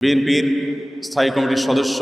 বিএনপির স্থায়ী কমিটির সদস্য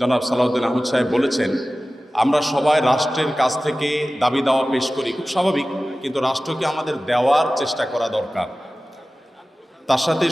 জনাব সালাউদ্দিন আহমদ সাহেব বলেছেন, আমরা সবাই রাষ্ট্রের কাছ থেকে দাবি দাওয়া পেশ করি, খুব স্বাভাবিক, কিন্তু রাষ্ট্রকে আমাদের দেওয়ার চেষ্টা করা দরকার। তার সাথে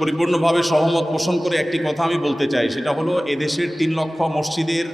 পরিপূর্ণভাবে সহমত পোষণ করে একটি কথা আমি বলতে চাই, সেটা হলো এদেশের তিন লক্ষ মসজিদের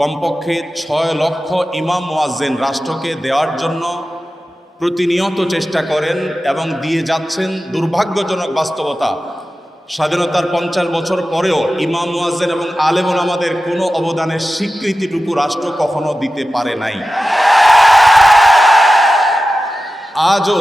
কমপক্ষে ছয় লক্ষ ইমাম মোয়াজ্জেন রাষ্ট্রকে দেওয়ার জন্য প্রতিনিয়ত চেষ্টা করেন এবং দিয়ে যাচ্ছেন দুর্ভাগ্যজনক বাস্তবতা। স্বাধীনতার পঞ্চাশ বছর পরেও ইমাম মুয়াজ্জেন এবং আলেমন আমাদের কোনো অবদানের স্বীকৃতিটুকু রাষ্ট্র কখনো দিতে পারে নাই। আজও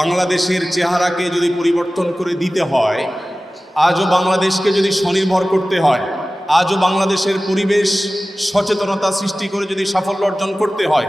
বাংলাদেশের চেহারাকে যদি পরিবর্তন করে দিতে হয়, আজও বাংলাদেশকে যদি স্বনির্ভর করতে হয়, আজও বাংলাদেশের পরিবেশ সচেতনতা সৃষ্টি করে যদি সাফল্য অর্জন করতে হয়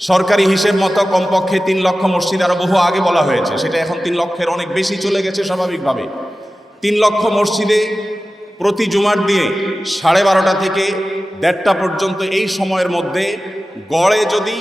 সরকারি হিসেব মতো কমপক্ষে তিন লক্ষ মসজিদ আরও বহু আগে বলা হয়েছে। সেটা এখন তিন লক্ষের অনেক বেশি চলে গেছে স্বাভাবিকভাবে তিন লক্ষ মসজিদে প্রতি জুমার দিয়ে সাড়ে বারোটা থেকে দেড়টা পর্যন্ত এই সময়ের মধ্যে গড়ে যদি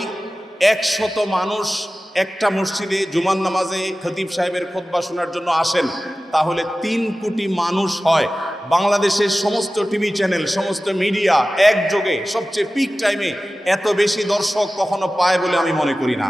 একশত মানুষ একটা মসজিদে জুমার নামাজে খতিব সাহেবের খোদবা শোনার জন্য আসেন, তাহলে তিন কোটি মানুষ হয়। বাংলাদেশের সমস্ত টিভি চ্যানেল, সমস্ত মিডিয়া একযোগে সবচেয়ে পিক টাইমে এত বেশি দর্শক কখনো পায় বলে আমি মনে করি না।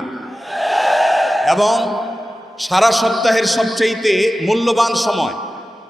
এবং সারা সপ্তাহের সবচেয়েতে মূল্যবান সময়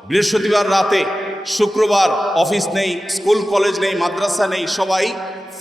বৃহস্পতিবার রাতে, শুক্রবার অফিস নেই, স্কুল, কলেজ নেই, মাদ্রাসা নেই, সবাই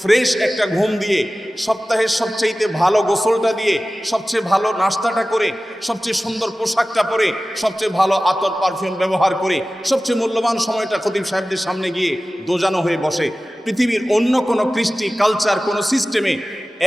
ফ্রেশ একটা ঘুম দিয়ে, সপ্তাহের সবচেয়েতে ভালো গোসলটা দিয়ে, সবচেয়ে ভালো নাস্তাটা করে, সবচেয়ে সুন্দর পোশাকটা পরে, সবচেয়ে ভালো আতর পারফিউম ব্যবহার করে, সবচেয়ে মূল্যবান সময়টা খতিব সাহেবদের সামনে গিয়ে দোজানো হয়ে বসে। পৃথিবীর অন্য কোনো কৃষ্টি, কালচার, কোনো সিস্টেমে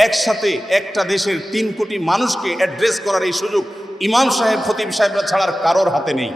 একসাথে একটা দেশের তিন কোটি মানুষকে অ্যাড্রেস করার এই সুযোগ ইমাম সাহেব, খতিব সাহেবরা ছাড়ার কারোর হাতে নেই।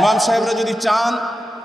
ইমাম সাহেবরা যদি চান,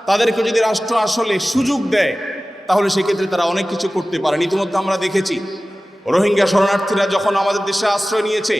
তাদেরকে যদি রাষ্ট্র আসলে সুযোগ দেয় তাহলে সেক্ষেত্রে তারা অনেক কিছু করতে পারেন। ইতিমধ্যে আমরা দেখেছি, রোহিঙ্গা শরণার্থীরা যখন আমাদের দেশে আশ্রয় নিয়েছে,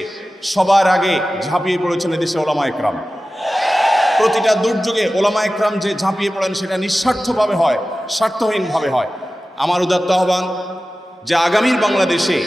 সবার আগে ঝাঁপিয়ে পড়েছেন এদেশে ওলামা একরাম। প্রতিটা দুর্যোগে ওলামা একরাম যে ঝাঁপিয়ে পড়েন, সেটা নিঃস্বার্থভাবে হয়, স্বার্থহীনভাবে হয়। আমার উদাত্ত আহ্বান যে আগামীর বাংলাদেশে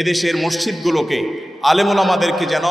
এদেশের মসজিদগুলোকে আলেমোলামাদেরকে যেন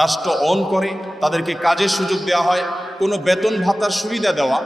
রাষ্ট্র অন করে, তাদেরকে কাজের সুযোগ দেওয়া হয়, কোনো বেতন ভাতার সুবিধা দেওয়া,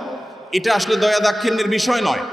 এটা আসলে দয়া দাক্ষিণ্যের বিষয় নয়।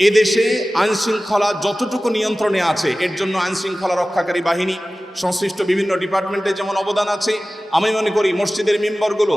এদেশে আইন শৃঙ্খলা যতটুকু নিয়ন্ত্রণে আছে, এর জন্য আইন শৃঙ্খলা রক্ষাকারী বাহিনী, সংশ্লিষ্ট বিভিন্ন ডিপার্টমেন্টে যেমন অবদান আছে, আমি মনে করি মসজিদের মেম্বারগুলো,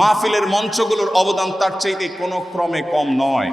মাহফিলের মঞ্চগুলোর অবদান তার চাইতে কোনো ক্রমে কম নয়।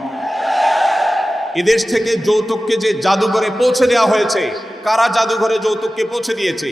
এদেশ থেকে যৌতুককে যে জাদুঘরে পৌঁছে দেওয়া হয়েছে, কারা জাদুঘরে যৌতুককে পৌঁছে দিয়েছে?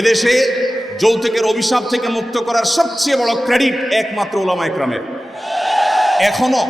এদেশে যৌতুকের অভিশাপ থেকে মুক্ত করার সবচেয়ে বড় ক্রেডিট একমাত্র ওলামা একরামের। এখনও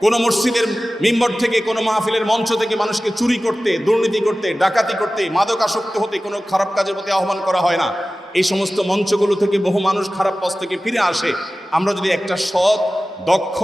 কোনো মসজিদের মেম্বর থেকে, কোনো মাহফিলের মঞ্চ থেকে মানুষকে চুরি করতে, দুর্নীতি করতে, ডাকাতি করতে, মাদকাসক্ত হতে কোনো খারাপ কাজের প্রতি আহ্বান করা হয় না। এই সমস্ত মঞ্চগুলো থেকে বহু মানুষ খারাপ পথ থেকে ফিরে আসে। আমরা যদি একটা সৎ, দক্ষ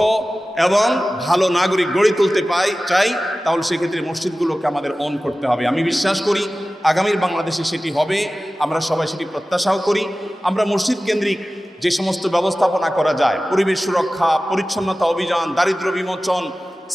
এবং ভালো নাগরিক গড়ে তুলতে পাই, চাই, তাহলে সেক্ষেত্রে মসজিদগুলোকে আমাদের অন করতে হবে। আমি বিশ্বাস করি, আগামীর বাংলাদেশে সেটি হবে। আমরা সবাই সেটি প্রত্যাশাও করি। আমরা মসজিদ কেন্দ্রিক যে সমস্ত ব্যবস্থাপনা করা যায়, পরিবেশ সুরক্ষা, পরিচ্ছন্নতা অভিযান, দারিদ্র বিমোচন,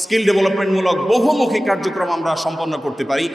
স্কিল ডেভেলপমেন্টমূলক বহুমুখী কার্যক্রম আমরা সম্পন্ন করতে পারি।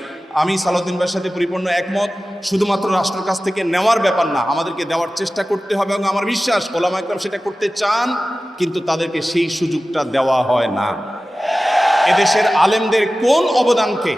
আমি সালাউদ্দিন ভাইয়ের সাথে পরিপূর্ণ একমত। শুধুমাত্র রাষ্ট্রের কাছ থেকে নেওয়ার ব্যাপার না, আমাদেরকে দেওয়ার চেষ্টা করতে হবে এবং আমার বিশ্বাস ওলামা একরাম সেটা করতে চান, কিন্তু তাদেরকে সেই সুযোগটা দেওয়া হয় না। এদেশের আলেমদের কোন অবদানকে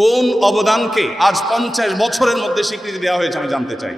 কোন অবদানকে আজ পঞ্চাশ বছরের মধ্যে স্বীকৃতি দেওয়া হয়েছে আমি জানতে চাই।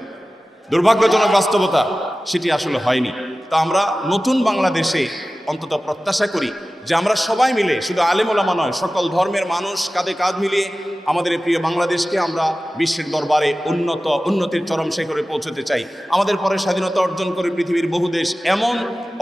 দুর্ভাগ্যজনক বাস্তবতা সেটি আসলে হয়নি। তা আমরা নতুন বাংলাদেশে অন্তত প্রত্যাশা করি যে আমরা সবাই মিলে, শুধু আলেমোলামা নয়, সকল ধর্মের মানুষ কাঁধে কাঁধ মিলিয়ে আমাদের প্রিয় বাংলাদেশকে আমরা বিশ্বের দরবারে উন্নত, উন্নতির চরম শিখরে পৌঁছতে চাই। আমাদের পরে স্বাধীনতা অর্জন করে পৃথিবীর বহু দেশ এমন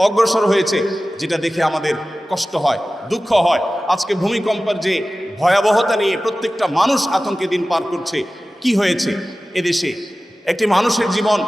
অগ্রসর হয়েছে যেটা দেখে আমাদের কষ্ট হয়, দুঃখ হয়। আজকে ভূমিকম্পের যে ভয়াবহতা নিয়ে প্রত্যেকটা মানুষ আতঙ্কে দিন পার করছে, কি হয়েছে এদেশে? একটি মানুষের জীবন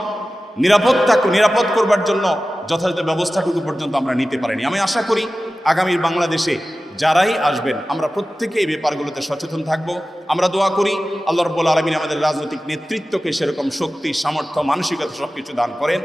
নিরাপত্তা নিরাপদ করবার জন্য যথাযথ ব্যবস্থাটুকু পর্যন্ত আমরা নিতে পারিনি। আমি আশা করি আগামীর বাংলাদেশে যারাই আসবেন, আমরা প্রত্যেকে এই ব্যাপারগুলোতে সচেতন থাকব। আমরা দোয়া করি আল্লাহ রব্বুল আলমিন আমাদের রাজনৈতিক নেতৃত্বকে সেরকম শক্তি, সামর্থ্য, মানসিকতা সব কিছু দান করেন।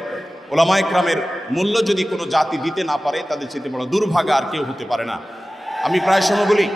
ওলামা একরামের মূল্য যদি কোনো জাতি দিতে না পারে, তাদের চেয়ে বড় দুর্ভাগা আর কেউ হতে পারে না। আমি প্রায় সময় বলি,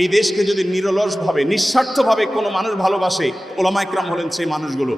এই দেশকে যদি নিরলসভাবে, নিঃস্বার্থভাবে কোনো মানুষ ভালোবাসে ওলামা একরাম হলেন সেই মানুষগুলো।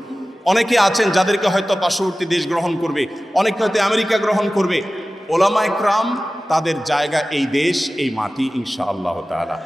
অনেকে আছেন যাদেরকে হয়তো পার্শ্ববর্তী দেশ গ্রহণ করবে, অনেকে হয়তো আমেরিকা গ্রহণ করবে। ওলামা একরাম, তাদের জায়গা এই দেশ, এই মাটি ইনশা আল্লাহ তালা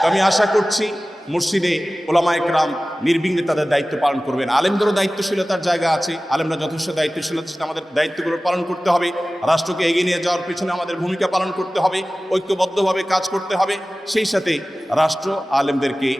তো আমি আশা করছি মসজিদে ওলামা একরাম নির্বিঘ্নে তাদের দায়িত্ব পালন করবেন। আলেমদেরও দায়িত্বশীলতার জায়গা আছে, আলেমরা যথেষ্ট দায়িত্বশীলতার সাথে আমাদের দায়িত্বগুলো পালন করতে হবে। রাষ্ট্রকে এগিয়ে নিয়ে যাওয়ার পিছনে আমাদের ভূমিকা পালন করতে হবে, ঐক্যবদ্ধভাবে কাজ করতে হবে। সেই সাথে রাষ্ট্র আলেমদেরকে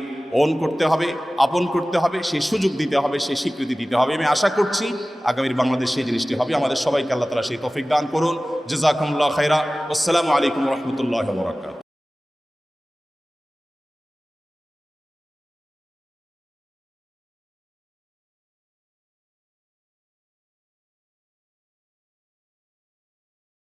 অন করতে হবে, আপন করতে হবে সেই সুযোগ দিতে হবে সেই স্বীকৃতি দিতে হবে। আমি আশা করছি আগামীর বাংলাদেশ সেই জিনিসটি হবে। আমাদের সবাইকে আল্লাহ তালা সেই তফিক দান করুন। জেজাকুল্লাহ খাইরা আসসালামু আলাইকুম রহমতুল্লাহ বরাকাত